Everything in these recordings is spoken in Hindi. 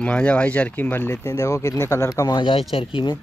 माजा भाई चरखी में भर लेते हैं। देखो कितने कलर का माजा है चरखी में।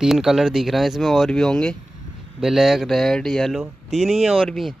तीन कलर दिख रहे हैं इसमें, और भी होंगे। ब्लैक, रेड, येलो, तीन ही है और भी हैं।